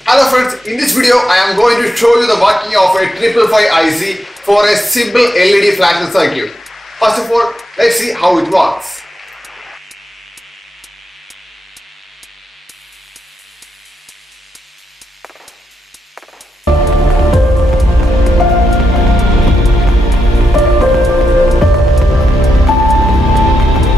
Hello friends, in this video I am going to show you the working of a triple five IC for a simple LED flash circuit. First of all, let's see how it works.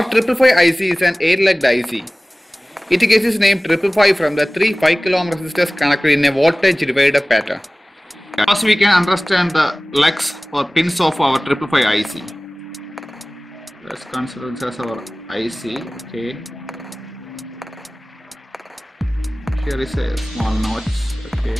Our 555 IC is an 8-legged IC. It gets its name 555 from the three 5 kilo ohm resistors connected in a voltage divider pattern. First we can understand the legs or pins of our 555 IC. Let's consider this as our IC. Okay. Here is a small notch. Okay.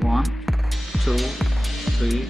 One, two, three,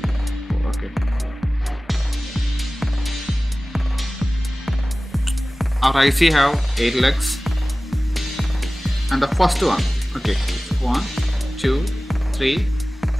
four. Okay. Our IC have 8 legs. And the first one. Okay. 1 2 3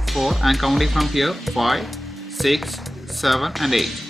4 and counting from here. 5 6 7 and 8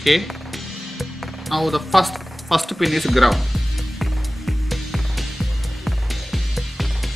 okay. Now the first first pin is ground.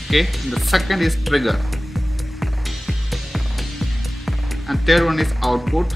Okay. And the second is trigger. And third one is output.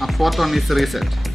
And fourth one is reset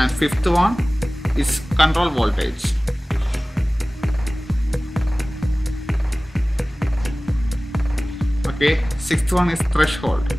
and fifth one is control voltage. Okay sixth one is threshold.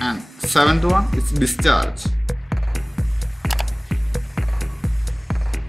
And seventh one is discharge.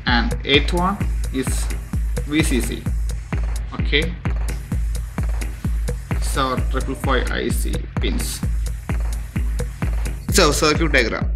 And eighth one is VCC okay. So triple five IC pins our circuit diagram.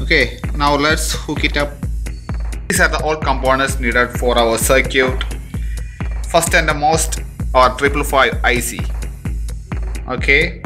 Okay now let's hook it up. These are the all components needed for our circuit. First and the most our triple five IC okay.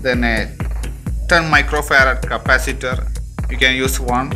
Then a 10 microfarad capacitor. You can use one.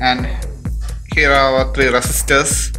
And here are our three resistors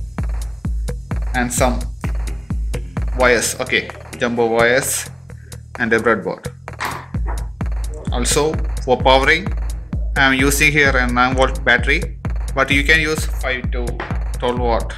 and some wires. Okay jumper wires and a breadboard also for powering. I am using here a 9 volt battery but you can use 5 to 12 watt.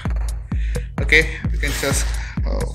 Okay you can just uh,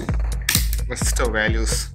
resistor values.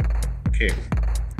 Okay.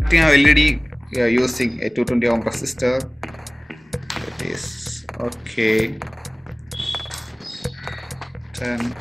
I our LED we are using a 220 ohm resistor. It is okay. 10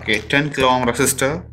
okay 10 kilo ohm resistor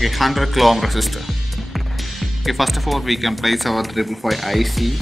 okay 100 kilo ohm resistor. Okay first of all we can place our 555 IC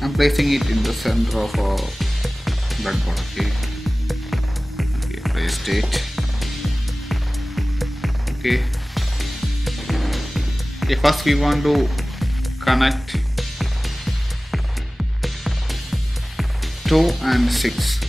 I'm placing it in the center of our breadboard okay? Okay placed it. Okay. Okay first we want to connect 2 and 6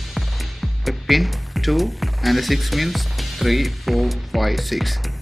the pin 2 and 6 means 3 4 5 6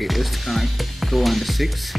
okay let's connect 2 and 6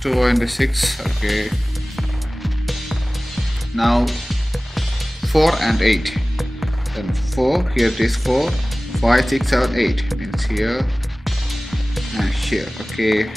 2 and 6 okay. Now 4 and 8 then 4 here it is 4 5 6 7 8 means here and here okay.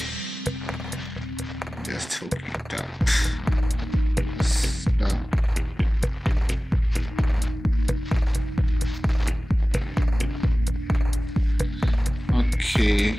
Just hook okay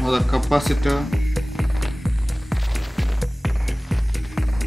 now the capacitor.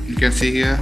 You can see here.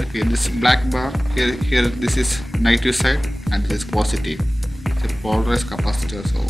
Okay this black bar here here this is negative side and this is positive it's a polarized capacitor so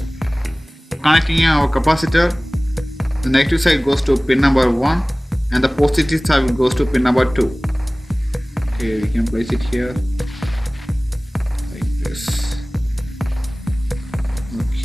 connecting our capacitor the negative side goes to pin number 1 and the positive side goes to pin number 2 okay we can place it here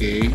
okay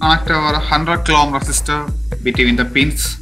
connect our 100 kilo resistor between the pins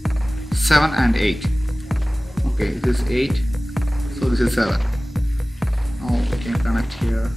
7 and 8 okay this is 8 so this is 7 now we can connect here.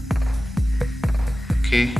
Okay.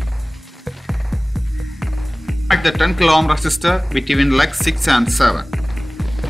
Connect the 10 kilo resistor between leg 6 and 7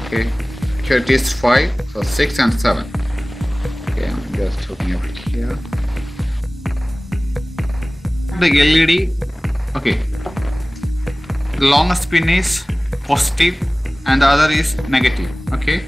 okay here it is 5 so 6 and 7 okay I'm just hooking up here the LED okay. The longest pin is positive and the other is negative okay.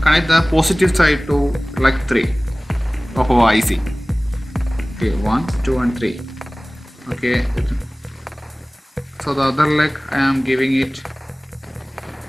Connect the positive side to like 3 of our IC okay 1 2 and 3 okay. So the other leg I am giving it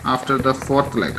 after the fourth leg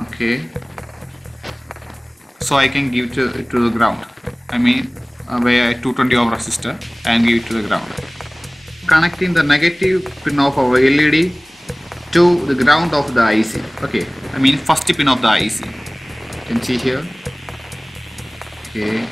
okay. So I can give to, to the ground I mean uh, where 220 ohm resistor and give it to the ground. Connecting the negative pin of our LED to the ground of the IC okay I mean first pin of the IC you can see here. Okay.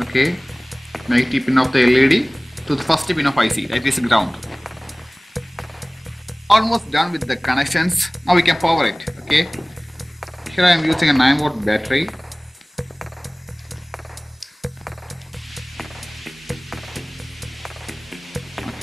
Okay. Negative pin of the LED to the first pin of IC that is ground. Almost done with the connections. Now we can power it. Okay. Here I am using a 9 watt battery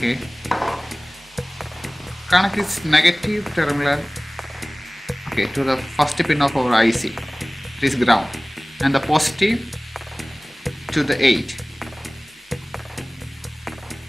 okay connect this negative terminal. Okay to the first pin of our IC it is ground. And the positive to the 8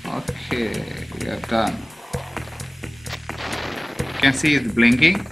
okay we are done. You can see it's blinking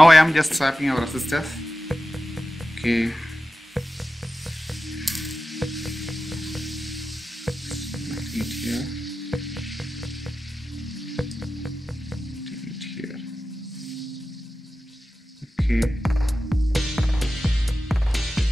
Now I am just swapping our resistors. Okay.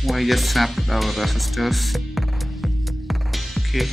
Oh, I just swapped our resistors. Okay.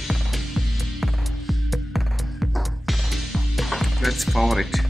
Let's power it.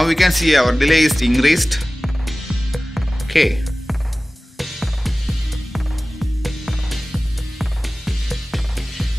Now we can see our delay is increased. Okay.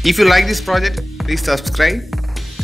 If you like this project please subscribe.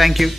Thank you